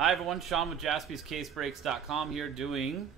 Hi everyone, Sean with jaspyscasebreaks.com here doing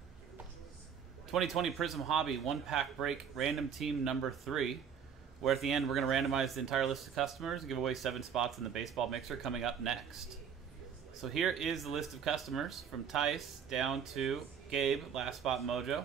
2020 Prizm Hobby one pack break random team number three. Where at the end we're going to randomize the entire list of customers and give away seven spots in the baseball mixer coming up next. So here is the list of customers from Tice down to Gabe, last spot Mojo,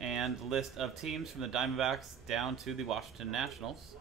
and the list of teams from the Diamondbacks down to the Washington Nationals.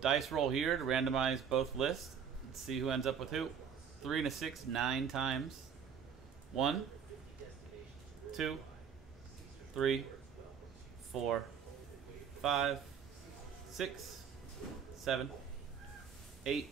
Dice roll here to randomize both lists and see who ends up with who three and a six nine times. One, two, three, four, five, six, seven, eight,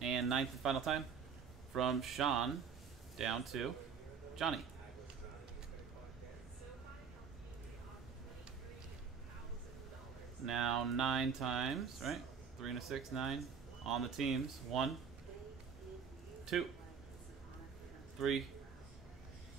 and ninth and final time from Sean down to Johnny. Now nine times, right? Three and a six, nine on the teams. One, two, three,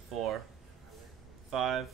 four, five,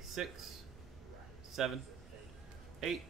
six, seven, eight,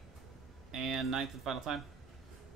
and ninth and final time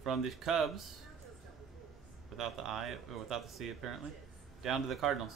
from the Cubs, without the I or without the C apparently, down to the Cardinals.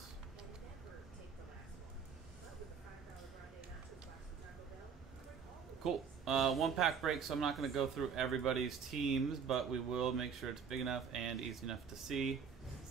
Cool. Uh, one pack break, so I'm not going to go through everybody's teams, but we will make sure it's big enough and easy enough to see.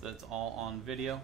That's all on video.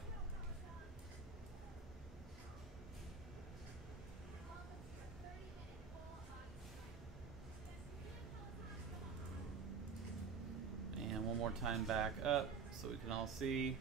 And one more time back up so we can all see.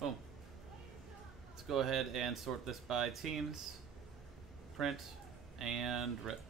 Boom. Let's go ahead and sort this by teams. Print and rip.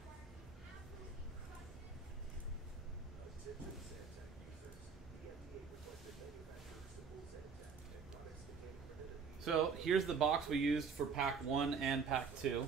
So here's the box we used for pack one and pack two.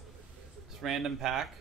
It's random pack.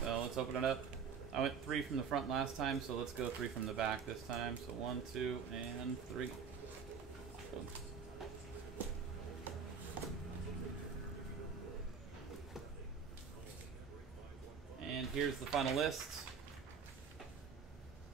So let's open it up. I went three from the front last time, so let's go three from the back this time. So one, two, and three. And here's the final list.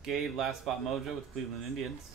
Gabe, last spot mojo with Cleveland Indians.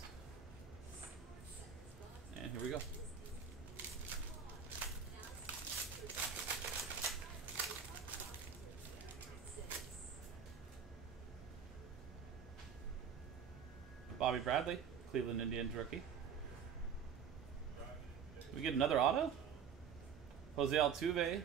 And here we go. Bobby Bradley, Cleveland Indians rookie. We get another auto? Jose Altuve,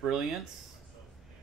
Brilliance,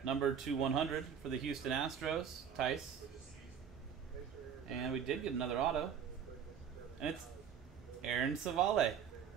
number to 100 for the Houston Astros, Tice. And we did get another auto. And it's Aaron Civale,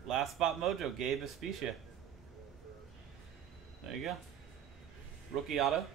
Last spot mojo, Gabe Especia. There you go. Rookie auto.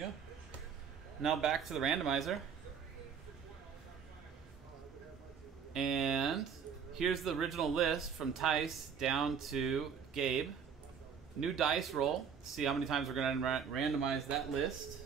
Go. Now back to the randomizer. And here's the original list from Tice down to Gabe. New dice roll. See how many times we're going to randomize that list.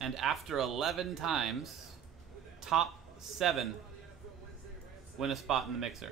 And after 11 times, top 7 win a spot in the mixer.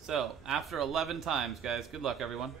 So, after 11 times, guys, good luck, everyone.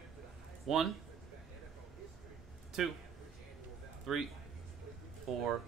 One, two three, four,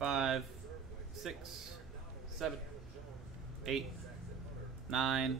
five, six, seven, eight, nine,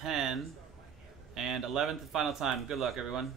ten, and 11th and final time. Good luck, everyone.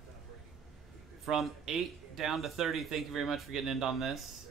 From 8 down to 30, thank you very much for getting in on this.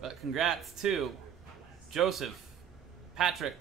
But congrats to Joseph, Patrick,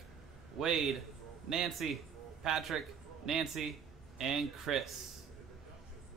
Wade, Nancy, Patrick, Nancy, and Chris.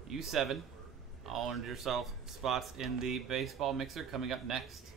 You seven all earned yourself spots in the baseball mixer coming up next.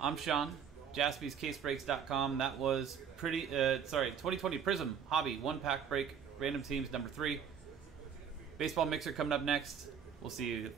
I'm Sean, jaspyscasebreaks.com. That was pretty, uh, sorry, 2020 Prizm Hobby one pack break, random teams number three. Baseball mixer coming up next. We'll see you